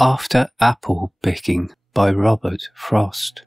After Apple Picking by Robert Frost.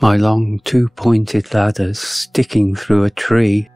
My long two pointed ladders sticking through a tree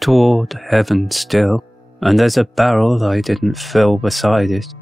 toward heaven still, and there's a barrel I didn't fill beside it,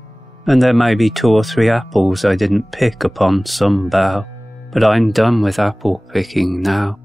and there may be two or three apples I didn't pick upon some bough, but I'm done with apple picking now.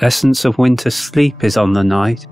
Essence of winter sleep is on the night,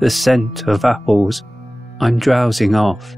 the scent of apples I'm drowsing off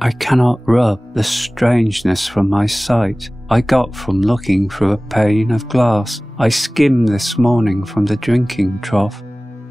I cannot rub the strangeness from my sight I got from looking through a pane of glass I skimmed this morning from the drinking trough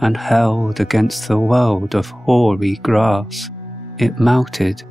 and held against the world of hoary grass. It melted,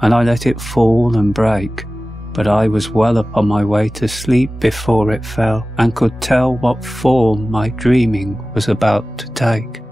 and I let it fall and break, but I was well upon my way to sleep before it fell, and could tell what form my dreaming was about to take.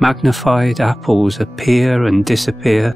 Magnified apples appear and disappear,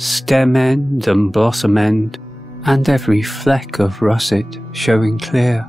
stem end and blossom end, and every fleck of russet showing clear.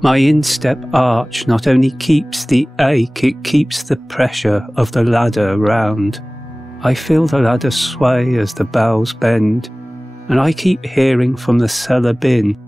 My instep arch not only keeps the ache, it keeps the pressure of the ladder round. I feel the ladder sway as the boughs bend, and I keep hearing from the cellar bin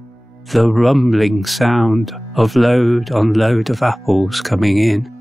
the rumbling sound of load on load of apples coming in.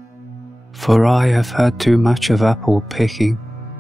For I have had too much of apple picking,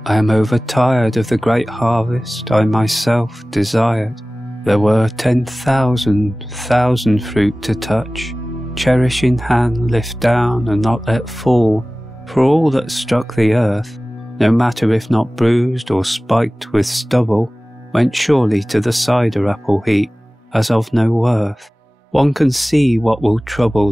I am overtired of the great harvest I myself desired. There were ten thousand thousand fruit to touch, cherish in hand, lift down, and not let fall. For all that struck the earth, no matter if not bruised or spiked with stubble, went surely to the cider apple heap, as of no worth. One can see what will trouble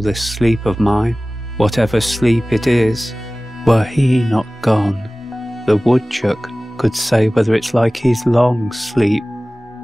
this sleep of mine, whatever sleep it is, were he not gone the woodchuck could say whether it's like his long sleep,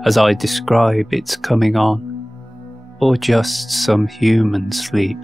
as I describe its coming on, or just some human sleep.